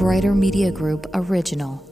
Brighter Media Group original.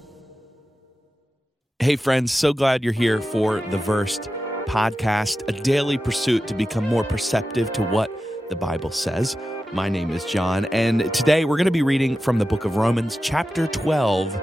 Hey, friends, so glad you're here for the Versed podcast, a daily pursuit to become more perceptive to what the Bible says. My name is John, and today we're going to be reading from the book of Romans, chapter 12,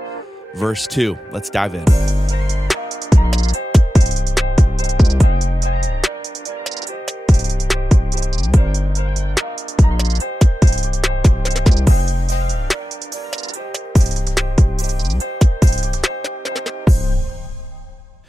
verse 2. Let's dive in.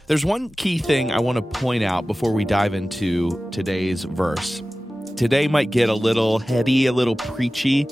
There's one key thing I want to point out before we dive into today's verse. Today might get a little heady, a little preachy,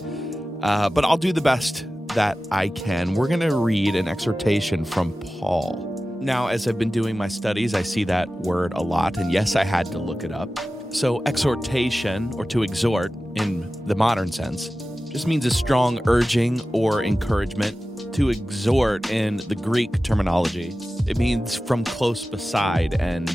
uh, but I'll do the best that I can. We're going to read an exhortation from Paul. Now, as I've been doing my studies, I see that word a lot, and yes, I had to look it up. So, exhortation, or to exhort in the modern sense, just means a strong urging or encouragement. To exhort in the Greek terminology it means from close beside and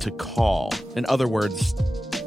to call. In other words,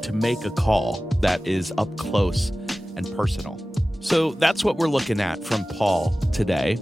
to make a call that is up close and personal. So that's what we're looking at from Paul today.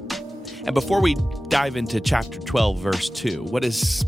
And before we dive into chapter 12, verse 2, what has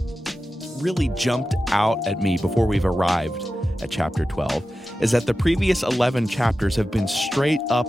really jumped out at me before we've arrived at chapter 12 is that the previous 11 chapters have been straight up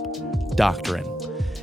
doctrine.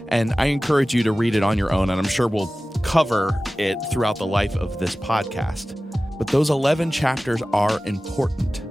And I encourage you to read it on your own, and I'm sure we'll cover it throughout the life of this podcast. But those 11 chapters are important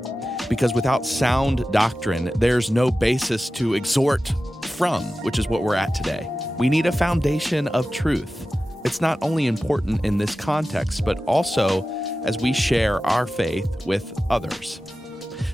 because without sound doctrine, there's no basis to exhort from, which is what we're at today. We need a foundation of truth. It's not only important in this context, but also as we share our faith with others.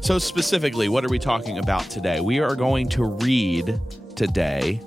So, specifically, what are we talking about today? We are going to read today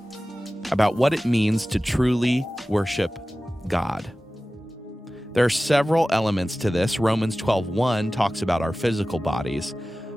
about what it means to truly worship God. There are several elements to this. Romans 12:1 talks about our physical bodies,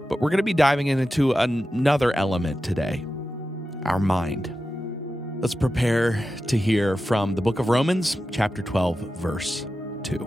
but we're going to be diving into another element today, our mind. Let's prepare to hear from the book of Romans, chapter 12, verse 2.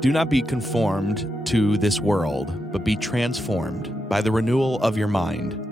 Do not be conformed to this world, but be transformed by the renewal of your mind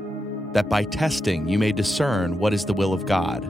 that by testing you may discern what is the will of God,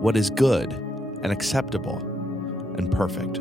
what is good and acceptable and perfect.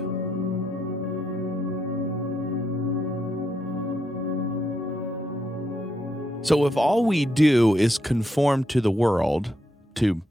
So, if all we do is conform to the world, to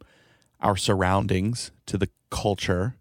our surroundings, to the culture,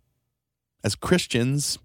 as Christians,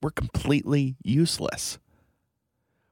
we're completely useless.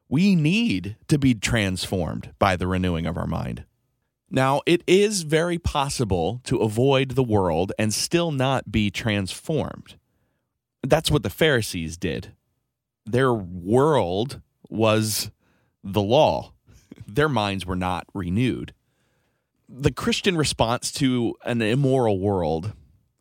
We need to be transformed by the renewing of our mind. Now, it is very possible to avoid the world and still not be transformed. That's what the Pharisees did. Their world was the law, their minds were not renewed. The Christian response to an immoral world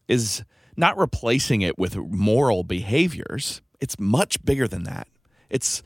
is not replacing it with moral behaviors, it's much bigger than that. It's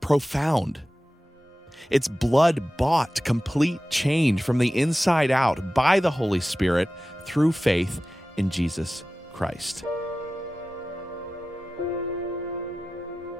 profound it's blood bought, complete change from the inside out by the Holy Spirit through faith in Jesus Christ.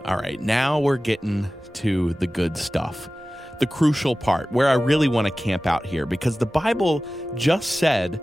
All right, now we're getting to the good stuff. The crucial part where I really want to camp out here because the Bible just said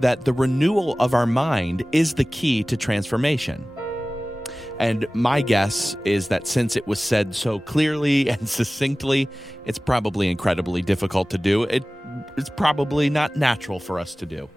that the renewal of our mind is the key to transformation. And my guess is that since it was said so clearly and succinctly, it's probably incredibly difficult to do. It, it's probably not natural for us to do.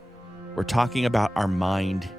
We're talking about our mind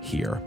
here.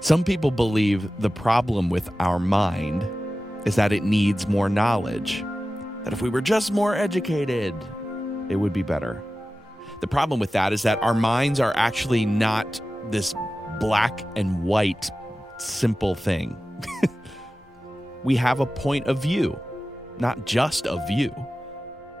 Some people believe the problem with our mind is that it needs more knowledge, that if we were just more educated, it would be better. The problem with that is that our minds are actually not this black and white simple thing. we have a point of view, not just a view.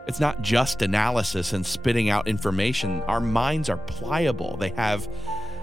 It's not just analysis and spitting out information. Our minds are pliable, they have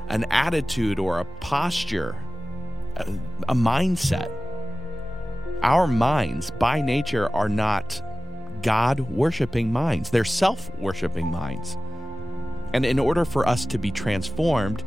an attitude or a posture, a, a mindset. Our minds, by nature, are not God worshiping minds, they're self worshiping minds. And in order for us to be transformed,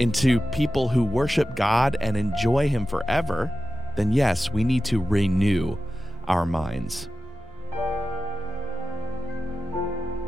into people who worship God and enjoy Him forever, then yes, we need to renew our minds.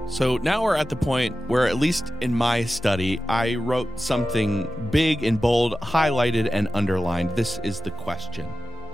So now we're at the point where, at least in my study, I wrote something big and bold, highlighted, and underlined. This is the question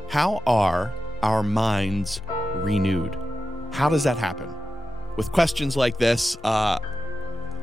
How are our minds renewed? How does that happen? With questions like this, uh,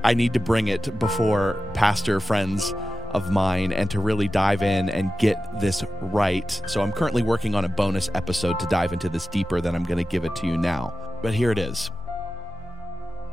I need to bring it before pastor friends of mine and to really dive in and get this right. So I'm currently working on a bonus episode to dive into this deeper than I'm going to give it to you now. But here it is.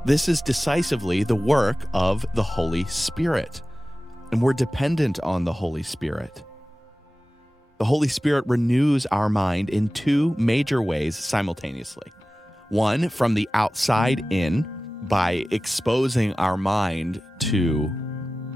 This is decisively the work of the Holy Spirit, and we're dependent on the Holy Spirit. The Holy Spirit renews our mind in two major ways simultaneously. One, from the outside in, by exposing our mind to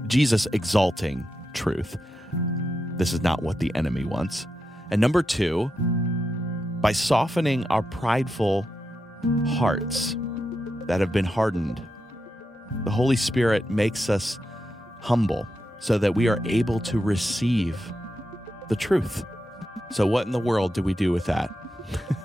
Jesus exalting truth. This is not what the enemy wants. And number two, by softening our prideful hearts that have been hardened. The Holy Spirit makes us humble so that we are able to receive the truth. So, what in the world do we do with that?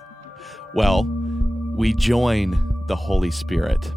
well, we join the Holy Spirit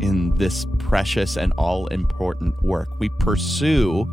in this precious and all important work. We pursue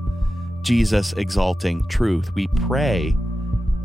Jesus exalting truth. We pray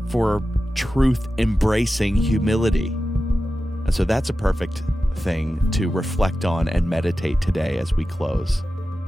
for truth embracing humility. And so that's a perfect thing to reflect on and meditate today as we close.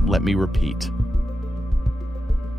Let me repeat.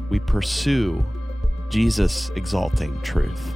We pursue Jesus exalting truth.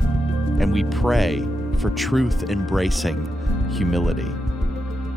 And we pray for truth embracing humility.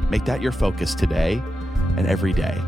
Make that your focus today and every day.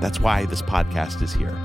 That's why this podcast is here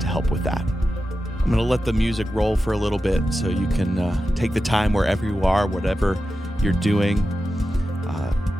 to help with that. I'm going to let the music roll for a little bit so you can uh, take the time wherever you are, whatever you're doing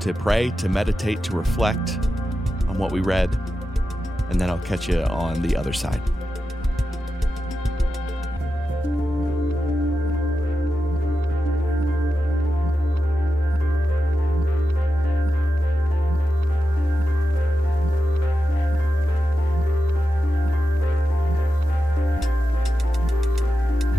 to pray, to meditate, to reflect on what we read, and then I'll catch you on the other side.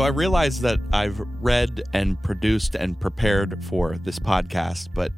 So I realize that I've read and produced and prepared for this podcast, but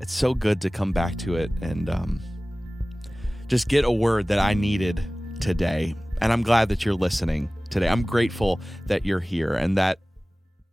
it's so good to come back to it and um, just get a word that I needed today. And I'm glad that you're listening today. I'm grateful that you're here and that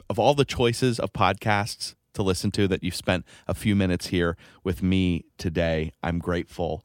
of all the choices of podcasts to listen to, that you've spent a few minutes here with me today. I'm grateful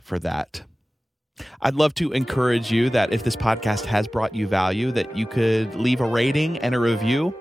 for that. I'd love to encourage you that if this podcast has brought you value, that you could leave a rating and a review.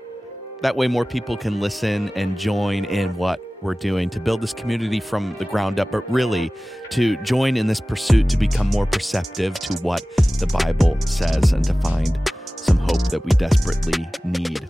That way, more people can listen and join in what we're doing to build this community from the ground up, but really to join in this pursuit to become more perceptive to what the Bible says and to find some hope that we desperately need.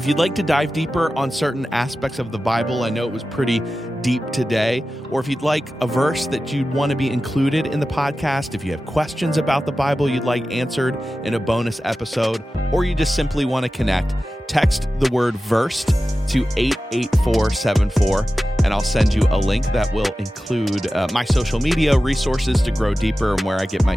If you'd like to dive deeper on certain aspects of the Bible, I know it was pretty deep today, or if you'd like a verse that you'd want to be included in the podcast, if you have questions about the Bible you'd like answered in a bonus episode, or you just simply want to connect, text the word versed to 88474 and I'll send you a link that will include uh, my social media resources to grow deeper and where I get my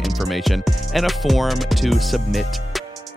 information and a form to submit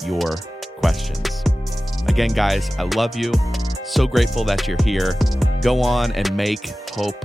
your questions. Again, guys, I love you. So grateful that you're here. Go on and make hope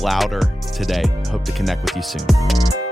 louder today. Hope to connect with you soon.